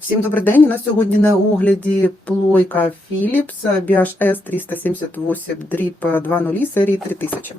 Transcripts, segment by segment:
Всім добрий день. У нас сьогодні на огляді плойка Philips BHS 378 дріб 2.0 серії 3000.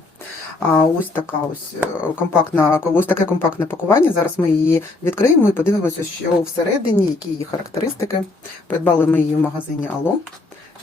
А ось така ось е, компактна, ось таке компактне пакування. Зараз ми її відкриємо і подивимося, що всередині, які її характеристики. Придбали ми її в магазині Алло.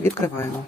Відкриваємо.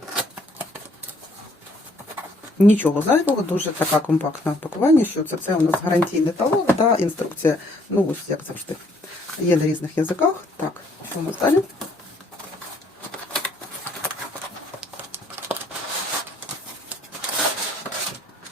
Нічого зайвого, дуже така компактне пакування, що це, це у нас гарантійний талон та інструкція. Ну, ось як завжди. Є на різних язиках. Так, нас далі?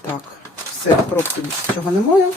Так, все, коробки нічого немає.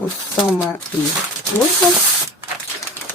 Ось саме і плойка.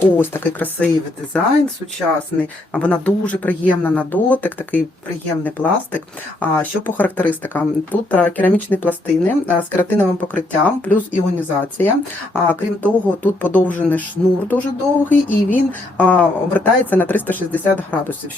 Ось такий красивий дизайн сучасний. Вона дуже приємна на дотик, такий приємний пластик. А що по характеристикам? Тут керамічні пластини з кератиновим покриттям, плюс іонізація. Крім того, тут подовжений шнур дуже довгий, і він обертається на 360 градусів.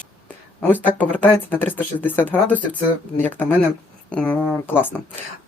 Ось так повертається на 360 градусів. Це, як на мене, е, класно.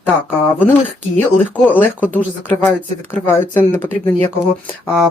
Так, вони легкі, легко, легко дуже закриваються, відкриваються. Не потрібно ніякого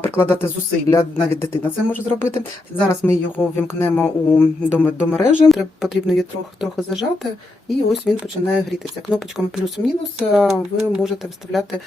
прикладати зусилля. Навіть дитина це може зробити. Зараз ми його вімкнемо у до, до мережі. Треба потрібно її трохи трохи зажати, і ось він починає грітися. Кнопочками плюс-мінус ви можете вставляти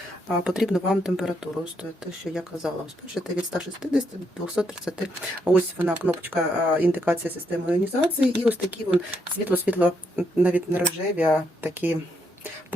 потрібну вам температуру. Ось те, що я казала. Ось бачите, від 160 до 230. Ось вона кнопочка індикація системи іонізації, і ось такі вон світло-світло, навіть не рожеві, а такі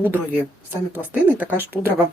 пудрові самі пластини, така ж пудрова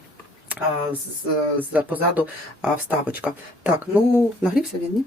а, з, з позаду а, вставочка. Так, ну нагрівся він, ні?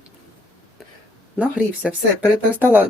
Нагрівся, все, перестала,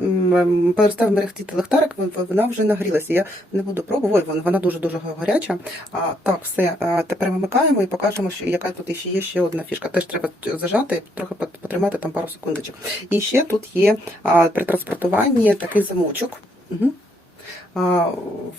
перестав мерехтіти лихтарик, вона вже нагрілася. Я не буду пробувати, вон- вона дуже-дуже гаряча. А, так, все, тепер вимикаємо і покажемо, що яка тут ще є ще одна фішка. Теж треба зажати, трохи потримати там пару секундочок. І ще тут є а, при транспортуванні такий замочок. Угу.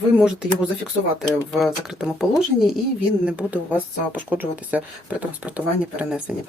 Ви можете його зафіксувати в закритому положенні, і він не буде у вас пошкоджуватися при транспортуванні перенесенні.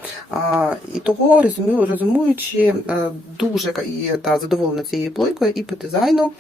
І того, резюмуючи, е, дуже та, задоволена цією плойкою і по дизайну.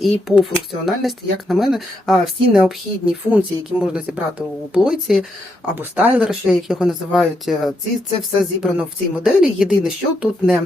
І по функціональності, як на мене, всі необхідні функції, які можна зібрати у плойці або стайлер, ще як його називають, е, ці це все зібрано в цій моделі. Єдине, що тут не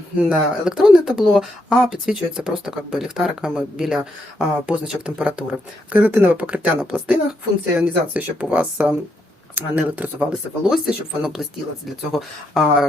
електронне табло, а підсвічується просто як би, ліхтариками біля позначок температури. Кератинове покриття на пластинах, функція іонізації, щоб у вас. Не електризувалося волосся, щоб воно блистіло. Для цього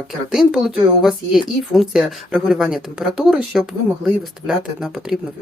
кератин у вас є, і функція регулювання температури, щоб ви могли виставляти на потрібну е,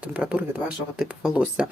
температуру від вашого типу волосся.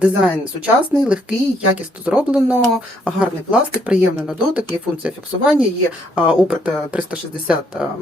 Дизайн сучасний, легкий, якісно зроблено, гарний пластик, приємний на дотик, є функція фіксування, є а, оберт 360 а,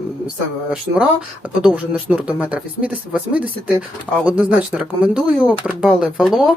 шнура, подовжений шнур до 1,80 м. Однозначно рекомендую. Придбали вало,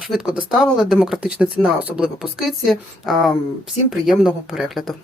швидко доставили, демократична ціна, особливо по скидці. Всім приємного перегляду.